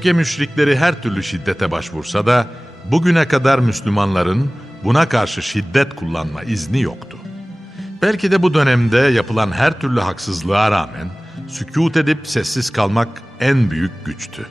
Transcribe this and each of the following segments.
Mekke müşrikleri her türlü şiddete başvursa da bugüne kadar Müslümanların buna karşı şiddet kullanma izni yoktu. Belki de bu dönemde yapılan her türlü haksızlığa rağmen sükut edip sessiz kalmak en büyük güçtü.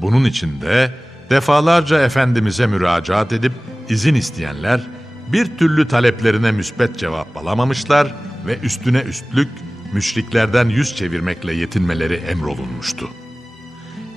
Bunun için de defalarca Efendimiz'e müracaat edip izin isteyenler bir türlü taleplerine müsbet cevap alamamışlar ve üstüne üstlük müşriklerden yüz çevirmekle yetinmeleri emrolunmuştu.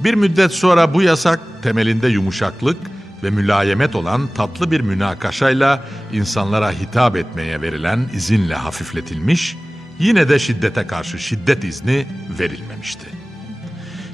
Bir müddet sonra bu yasak temelinde yumuşaklık ve mülayemet olan tatlı bir münakaşayla insanlara hitap etmeye verilen izinle hafifletilmiş, yine de şiddete karşı şiddet izni verilmemişti.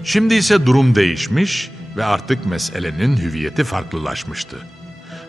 Şimdi ise durum değişmiş ve artık meselenin hüviyeti farklılaşmıştı.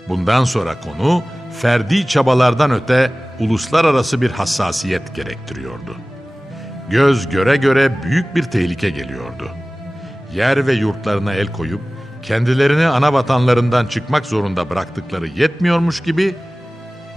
Bundan sonra konu ferdi çabalardan öte uluslararası bir hassasiyet gerektiriyordu. Göz göre göre büyük bir tehlike geliyordu. Yer ve yurtlarına el koyup kendilerini ana vatanlarından çıkmak zorunda bıraktıkları yetmiyormuş gibi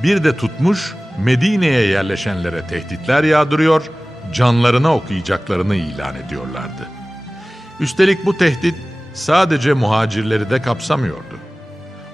bir de tutmuş Medine'ye yerleşenlere tehditler yağdırıyor, canlarına okuyacaklarını ilan ediyorlardı. Üstelik bu tehdit sadece muhacirleri de kapsamıyordu.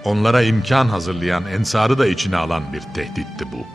Onlara imkan hazırlayan ensarı da içine alan bir tehditti bu.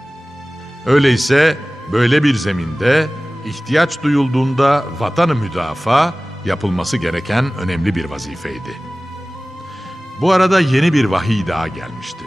Öyleyse böyle bir zeminde ihtiyaç duyulduğunda vatanı müdafaa yapılması gereken önemli bir vazifeydi. Bu arada yeni bir vahiy daha gelmişti.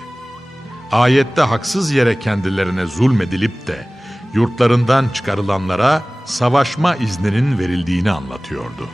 Ayette haksız yere kendilerine zulmedilip de yurtlarından çıkarılanlara savaşma izninin verildiğini anlatıyordu.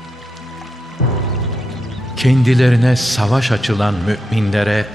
Kendilerine savaş açılan müminlere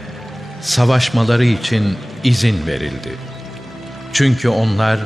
savaşmaları için izin verildi. Çünkü onlar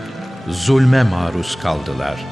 zulme maruz kaldılar.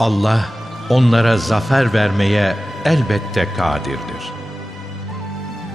Allah onlara zafer vermeye elbette kadirdir.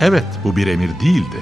Evet bu bir emir değildi.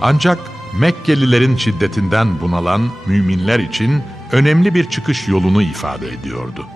Ancak Mekkelilerin şiddetinden bunalan müminler için önemli bir çıkış yolunu ifade ediyordu.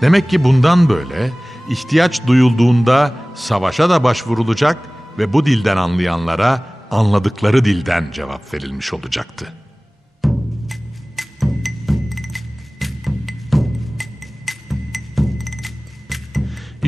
Demek ki bundan böyle ihtiyaç duyulduğunda savaşa da başvurulacak ve bu dilden anlayanlara anladıkları dilden cevap verilmiş olacaktı.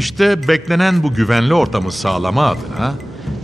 İşte beklenen bu güvenli ortamı sağlama adına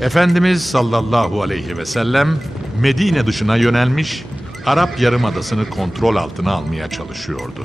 Efendimiz sallallahu aleyhi ve sellem Medine dışına yönelmiş, Arap Yarımadası'nı kontrol altına almaya çalışıyordu.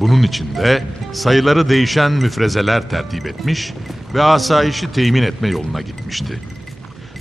Bunun için de sayıları değişen müfrezeler tertip etmiş ve asayişi temin etme yoluna gitmişti.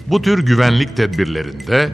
Bu tür güvenlik tedbirlerinde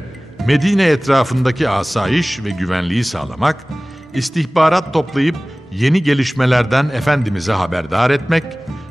Medine etrafındaki asayiş ve güvenliği sağlamak, istihbarat toplayıp yeni gelişmelerden Efendimiz'e haberdar etmek,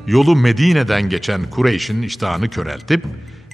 yolu Medine'den geçen Kureyş'in iştahını köreltip,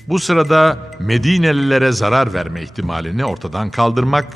bu sırada Medinelilere zarar verme ihtimalini ortadan kaldırmak,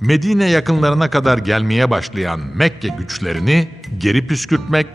Medine yakınlarına kadar gelmeye başlayan Mekke güçlerini geri püskürtmek,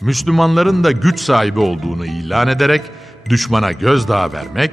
Müslümanların da güç sahibi olduğunu ilan ederek düşmana gözdağı vermek,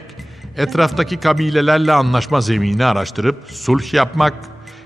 etraftaki kabilelerle anlaşma zemini araştırıp sulh yapmak,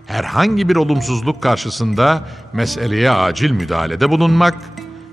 herhangi bir olumsuzluk karşısında meseleye acil müdahalede bulunmak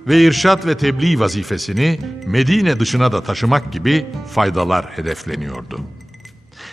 ve irşat ve tebliğ vazifesini Medine dışına da taşımak gibi faydalar hedefleniyordu.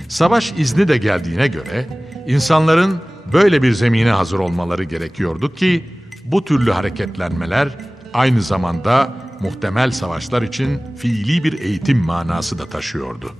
Savaş izni de geldiğine göre insanların böyle bir zemine hazır olmaları gerekiyordu ki bu türlü hareketlenmeler aynı zamanda muhtemel savaşlar için fiili bir eğitim manası da taşıyordu.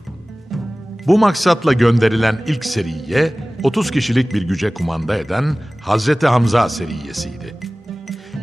Bu maksatla gönderilen ilk seriye 30 kişilik bir güce kumanda eden Hazreti Hamza seriyesiydi.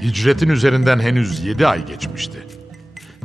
Hicretin üzerinden henüz 7 ay geçmişti.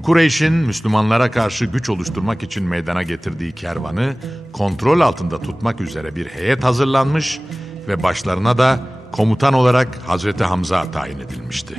Kureyş'in Müslümanlara karşı güç oluşturmak için meydana getirdiği kervanı kontrol altında tutmak üzere bir heyet hazırlanmış ve başlarına da komutan olarak Hazreti Hamza tayin edilmişti.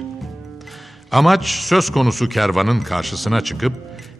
Amaç söz konusu kervanın karşısına çıkıp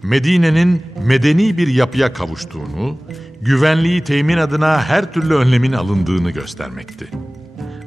Medine'nin medeni bir yapıya kavuştuğunu, güvenliği temin adına her türlü önlemin alındığını göstermekti.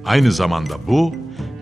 Aynı zamanda bu,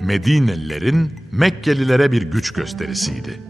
Medinelilerin Mekkelilere bir güç gösterisiydi.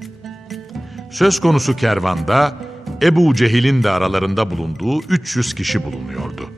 Söz konusu kervanda Ebu Cehil'in de aralarında bulunduğu 300 kişi bulunuyordu.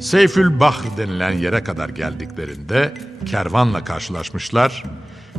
Seyfül Bahr denilen yere kadar geldiklerinde kervanla karşılaşmışlar,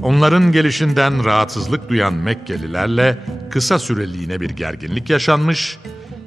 onların gelişinden rahatsızlık duyan Mekkelilerle kısa süreliğine bir gerginlik yaşanmış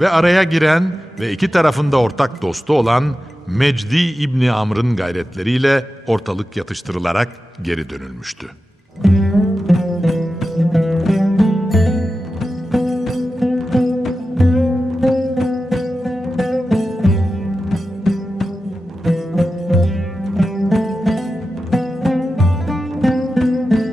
ve araya giren ve iki tarafında ortak dostu olan Mecdi İbni Amr'ın gayretleriyle ortalık yatıştırılarak geri dönülmüştü.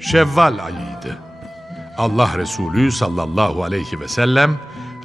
Şevval ayı Allah Resulü sallallahu aleyhi ve sellem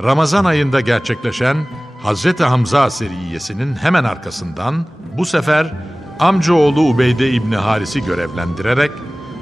Ramazan ayında gerçekleşen Hazreti Hamza seriyesinin hemen arkasından bu sefer amcaoğlu Ubeyde İbni Haris'i görevlendirerek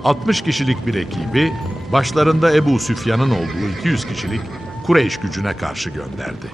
60 kişilik bir ekibi başlarında Ebu Süfyan'ın olduğu 200 kişilik Kureyş gücüne karşı gönderdi.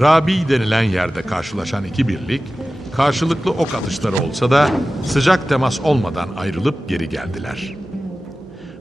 Rabi denilen yerde karşılaşan iki birlik, karşılıklı ok atışları olsa da sıcak temas olmadan ayrılıp geri geldiler.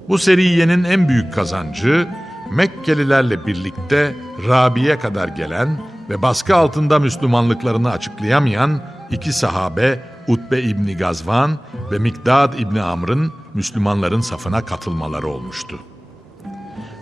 Bu seriyenin en büyük kazancı, Mekkelilerle birlikte Rabi'ye kadar gelen ve baskı altında Müslümanlıklarını açıklayamayan iki sahabe Utbe İbni Gazvan ve Mikdad İbni Amr'ın Müslümanların safına katılmaları olmuştu.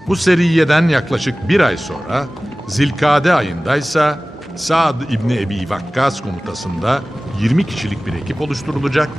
Bu seriyeden yaklaşık bir ay sonra Zilkade ayındaysa Saad İbni Ebi Vakkas komutasında 20 kişilik bir ekip oluşturulacak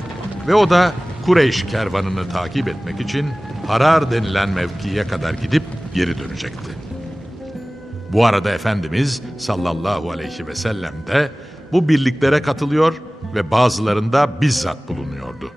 ve o da Kureyş kervanını takip etmek için Harar denilen mevkiye kadar gidip geri dönecekti. Bu arada Efendimiz sallallahu aleyhi ve sellem de bu birliklere katılıyor ve bazılarında bizzat bulunuyordu.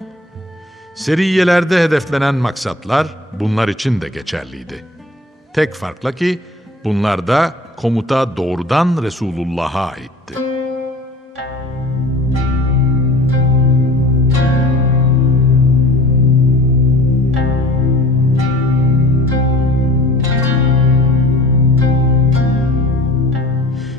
Seriyelerde hedeflenen maksatlar bunlar için de geçerliydi. Tek farkla ki bunlarda komuta doğrudan Resulullah'a aitti.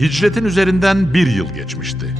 Hicretin üzerinden bir yıl geçmişti.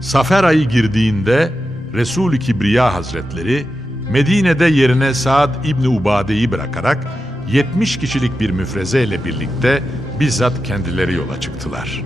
Safer ayı girdiğinde Resul-i Kibriya Hazretleri Medine'de yerine Saad İbni Ubade'yi bırakarak 70 kişilik bir müfreze ile birlikte bizzat kendileri yola çıktılar.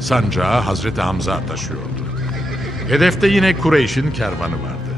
Sancağı Hazreti Hamza taşıyordu. Hedefte yine Kureyş'in kervanı vardı.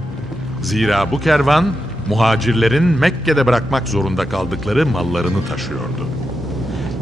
Zira bu kervan muhacirlerin Mekke'de bırakmak zorunda kaldıkları mallarını taşıyordu.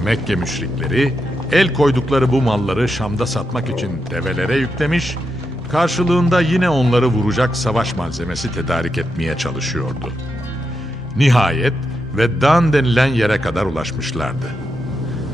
Mekke müşrikleri el koydukları bu malları Şam'da satmak için develere yüklemiş, karşılığında yine onları vuracak savaş malzemesi tedarik etmeye çalışıyordu. Nihayet Veddan denilen yere kadar ulaşmışlardı.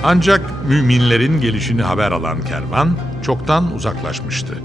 Ancak müminlerin gelişini haber alan kervan çoktan uzaklaşmıştı.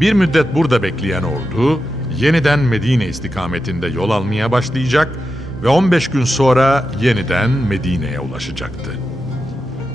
Bir müddet burada bekleyen ordu yeniden Medine istikametinde yol almaya başlayacak ve 15 gün sonra yeniden Medine'ye ulaşacaktı.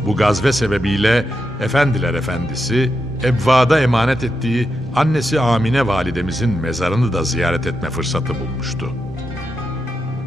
Bu gazve sebebiyle Efendiler Efendisi Ebva'da emanet ettiği annesi Amine validemizin mezarını da ziyaret etme fırsatı bulmuştu.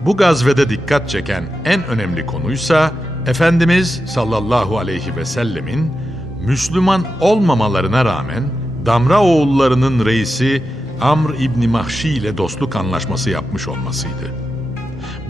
Bu gazvede dikkat çeken en önemli konuysa Efendimiz sallallahu aleyhi ve sellemin Müslüman olmamalarına rağmen Damra oğullarının reisi Amr İbni Mahşi ile dostluk anlaşması yapmış olmasıydı.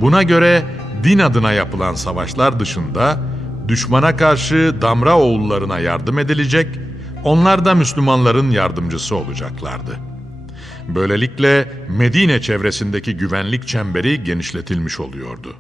Buna göre din adına yapılan savaşlar dışında düşmana karşı Damra oğullarına yardım edilecek, onlar da Müslümanların yardımcısı olacaklardı. Böylelikle Medine çevresindeki güvenlik çemberi genişletilmiş oluyordu.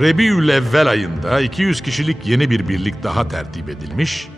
Rebiül Evvel ayında 200 kişilik yeni bir birlik daha tertip edilmiş,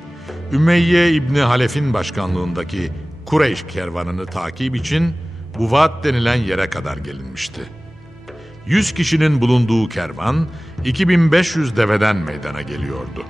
Ümeyye İbni Halef'in başkanlığındaki Kureyş kervanını takip için Buvat denilen yere kadar gelinmişti. 100 kişinin bulunduğu kervan 2500 deveden meydana geliyordu.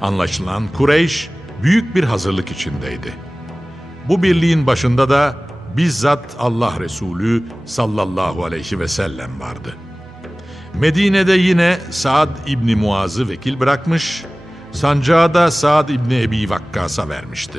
Anlaşılan Kureyş büyük bir hazırlık içindeydi. Bu birliğin başında da bizzat Allah Resulü sallallahu aleyhi ve sellem vardı. Medine'de yine Saad İbni Muaz'ı vekil bırakmış, sancağı da Saad İbni Ebi Vakkas'a vermişti.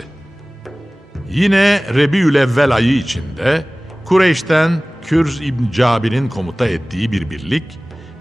Yine Rebiül Evvel ayı içinde Kureyş'ten Kürz İbn Cabir'in komuta ettiği bir birlik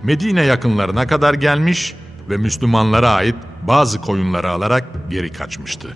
Medine yakınlarına kadar gelmiş ve Müslümanlara ait bazı koyunları alarak geri kaçmıştı.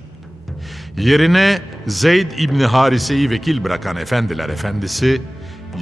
Yerine Zeyd İbni Harise'yi vekil bırakan efendiler efendisi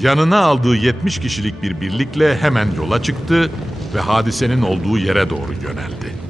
yanına aldığı 70 kişilik bir birlikle hemen yola çıktı ve hadisenin olduğu yere doğru yöneldi.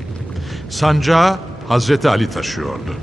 Sancağı Hazreti Ali taşıyordu.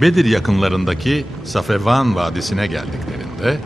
Bedir yakınlarındaki Safevan Vadisi'ne geldiklerinde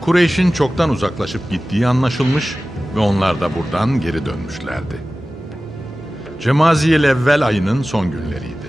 Kureyş'in çoktan uzaklaşıp gittiği anlaşılmış ve onlar da buradan geri dönmüşlerdi. Cemaziyel evvel ayının son günleriydi.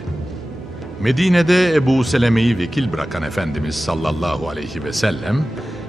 Medine'de Ebu Seleme'yi vekil bırakan Efendimiz sallallahu aleyhi ve sellem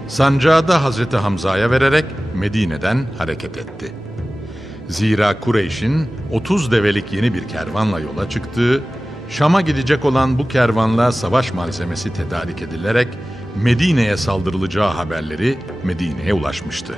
sancağı da Hazreti Hamza'ya vererek Medine'den hareket etti. Zira Kureyş'in 30 develik yeni bir kervanla yola çıktığı, Şam'a gidecek olan bu kervanla savaş malzemesi tedarik edilerek Medine'ye saldırılacağı haberleri Medine'ye ulaşmıştı.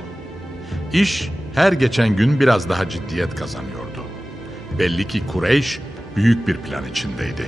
İş her geçen gün biraz daha ciddiyet kazanıyordu. Belli ki Kureyş büyük bir plan içindeydi.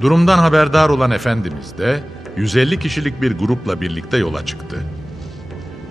Durumdan haberdar olan Efendimiz de 150 kişilik bir grupla birlikte yola çıktı.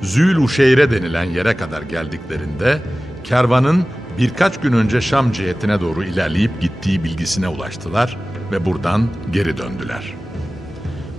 Zül Uşeyre denilen yere kadar geldiklerinde kervanın birkaç gün önce Şam cihetine doğru ilerleyip gittiği bilgisine ulaştılar ve buradan geri döndüler.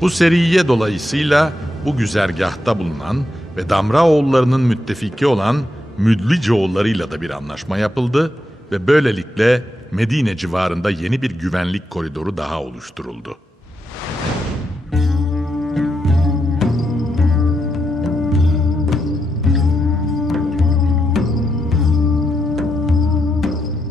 Bu seriye dolayısıyla bu güzergahta bulunan ve Damra oğullarının müttefiki olan Müdlice oğullarıyla da bir anlaşma yapıldı ve böylelikle Medine civarında yeni bir güvenlik koridoru daha oluşturuldu.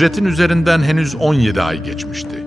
Hicretin üzerinden henüz 17 ay geçmişti.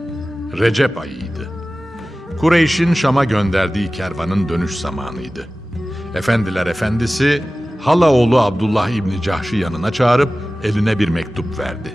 Recep ayıydı. Kureyş'in Şam'a gönderdiği kervanın dönüş zamanıydı. Efendiler efendisi Halaoğlu Abdullah İbni Cahş'ı yanına çağırıp eline bir mektup verdi.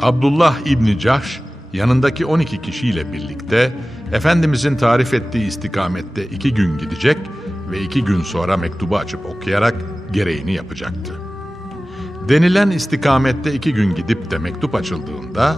Abdullah İbni Cahş yanındaki 12 kişiyle birlikte Efendimizin tarif ettiği istikamette iki gün gidecek ve iki gün sonra mektubu açıp okuyarak gereğini yapacaktı. Denilen istikamette iki gün gidip de mektup açıldığında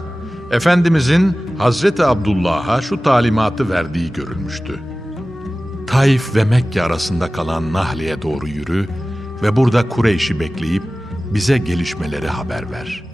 Efendimizin Hazreti Abdullah'a şu talimatı verdiği görülmüştü. Taif ve Mekke arasında kalan Nahli'ye doğru yürü ve burada Kureyş'i bekleyip bize gelişmeleri haber ver.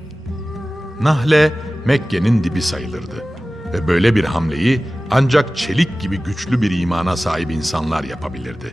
Nahle Mekke'nin dibi sayılırdı ve böyle bir hamleyi ancak çelik gibi güçlü bir imana sahip insanlar yapabilirdi.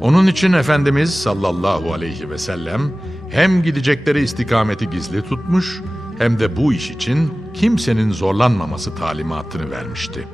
Onun için Efendimiz sallallahu aleyhi ve sellem hem gidecekleri istikameti gizli tutmuş hem de bu iş için kimsenin zorlanmaması talimatını vermişti.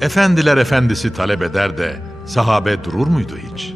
Efendiler efendisi talep eder de sahabe durur muydu hiç?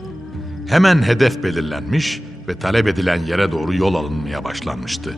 Hemen hedef belirlenmiş ve talep edilen yere doğru yol alınmaya başlanmıştı.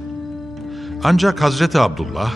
Ancak Hazreti Abdullah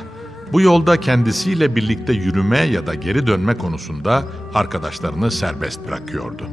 bu yolda kendisiyle birlikte yürüme ya da geri dönme konusunda arkadaşlarını serbest bırakıyordu.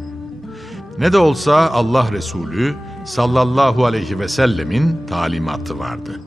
Ne de olsa Allah Resulü sallallahu aleyhi ve sellemin talimatı vardı.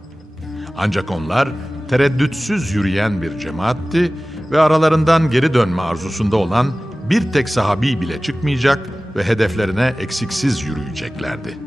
Ancak onlar tereddütsüz yürüyen bir cemaatti ve aralarından geri dönme arzusunda olan bir tek sahabi bile çıkmayacak ve hedeflerine eksiksiz yürüyeceklerdi.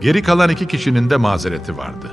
Geri kalan iki kişinin de mazereti vardı.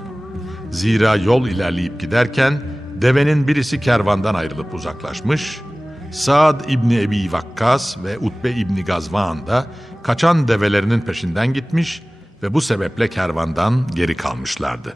Zira yol ilerleyip giderken devenin birisi kervandan ayrılıp uzaklaşmış, Saad İbni Ebi Vakkas ve Utbe İbni Gazvan da kaçan develerinin peşinden gitmiş ve bu sebeple kervandan geri kalmışlardı.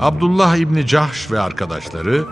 Abdullah İbni Cahş ve arkadaşları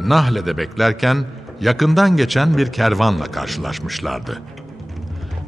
Nahle'de beklerken yakından geçen bir kervanla karşılaşmışlardı.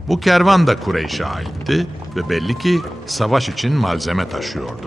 Bu kervan da Kureyş'e aitti ve belli ki savaş için malzeme taşıyordu.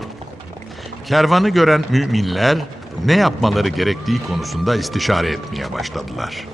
Kervanı gören müminler ne yapmaları gerektiği konusunda istişare etmeye başladılar.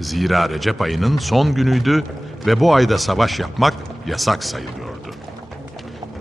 Zira Recep ayının son günüydü ve bu ayda savaş yapmak yasak sayılıyordu.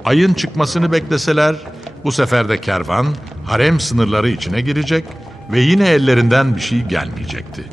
Ayın çıkmasını bekleseler bu sefer de kervan harem sınırları içine girecek ve yine ellerinden bir şey gelmeyecekti.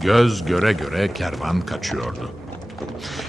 Göz göre göre kervan kaçıyordu.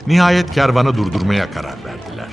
Nihayet kervanı durdurmaya karar verdiler.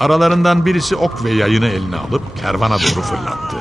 Aralarından birisi ok ve yayını eline alıp kervana doğru fırlattı.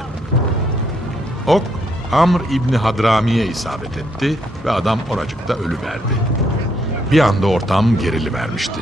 Ok, Amr İbni Hadrami'ye isabet etti ve adam oracıkta ölüverdi. Bir anda ortam gerili vermişti.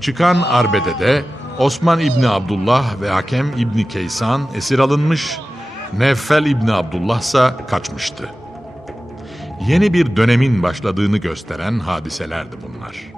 Çıkan arbedede Osman İbni Abdullah ve Hakem İbni Keysan esir alınmış, Neffel İbni Abdullah ise kaçmıştı. Yeni bir dönemin başladığını gösteren hadiselerdi bunlar.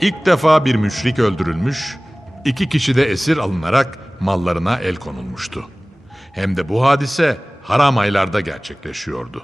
İlk defa bir müşrik öldürülmüş, iki kişi de esir alınarak mallarına el konulmuştu. Hem de bu hadise haram aylarda gerçekleşiyordu.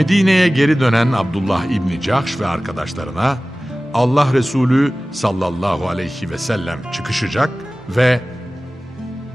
Medine'ye geri dönen Abdullah İbni Cahş ve arkadaşlarına Allah Resulü sallallahu aleyhi ve sellem çıkışacak ve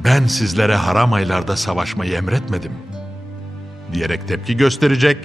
ben sizlere haram aylarda savaşmayı emretmedim diyerek tepki gösterecek,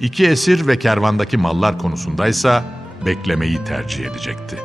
iki esir ve kervandaki mallar konusundaysa beklemeyi tercih edecekti.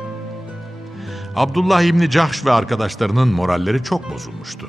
Abdullah İbni Cahş ve arkadaşlarının moralleri çok bozulmuştu.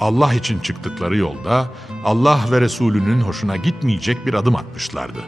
Allah için çıktıkları yolda Allah ve Resulünün hoşuna gitmeyecek bir adım atmışlardı.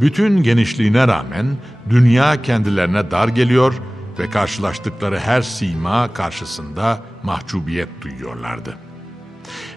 Bütün genişliğine rağmen dünya kendilerine dar geliyor ve karşılaştıkları her sima karşısında mahcubiyet duyuyorlardı.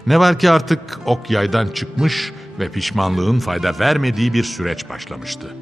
Ne var ki artık ok yaydan çıkmış ve pişmanlığın fayda vermediği bir süreç başlamıştı.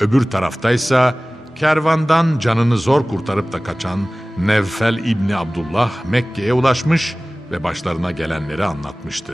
Öbür taraftaysa kervandan canını zor kurtarıp da kaçan Nevfel İbni Abdullah Mekke'ye ulaşmış ve başlarına gelenleri anlatmıştı.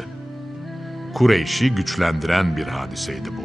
Kureyş'i güçlendiren bir hadiseydi bu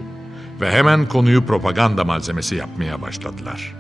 ve hemen konuyu propaganda malzemesi yapmaya başladılar.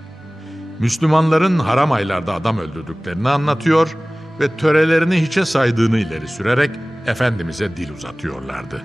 Müslümanların haram aylarda adam öldürdüklerini anlatıyor ve törelerini hiçe saydığını ileri sürerek Efendimiz'e dil uzatıyorlardı.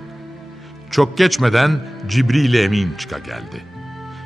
Çok geçmeden Cibril Emin çıka geldi.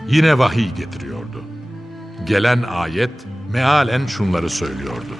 Yine vahiy getiriyordu. Gelen ayet mealen şunları söylüyordu.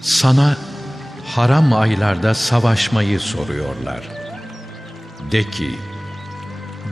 Sana haram aylarda savaşmayı soruyorlar. De ki,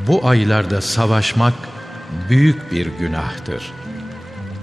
bu aylarda savaşmak büyük bir günahtır.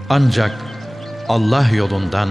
Ancak Allah yolundan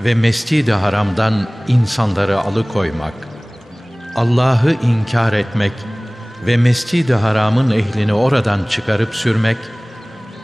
ve Mescid-i Haram'dan insanları alıkoymak, Allah'ı inkar etmek ve Mescid-i Haram'ın ehlini oradan çıkarıp sürmek,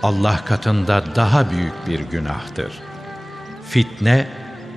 Allah katında daha büyük bir günahtır. Fitne,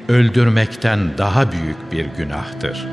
öldürmekten daha büyük bir günahtır.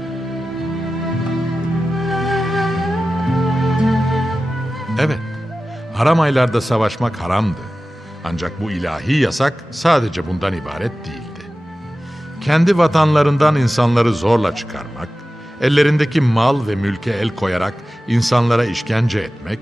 Evet, haram aylarda savaşmak haramdı. Ancak bu ilahi yasak sadece bundan ibaret değildi. Kendi vatanlarından insanları zorla çıkarmak, ellerindeki mal ve mülke el koyarak insanlara işkence etmek,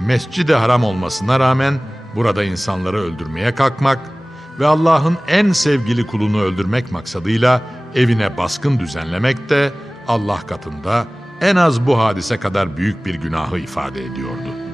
mescid-i haram olmasına rağmen burada insanları öldürmeye kalkmak ve Allah'ın en sevgili kulunu öldürmek maksadıyla evine baskın düzenlemek de Allah katında en az bu hadise kadar büyük bir günahı ifade ediyordu.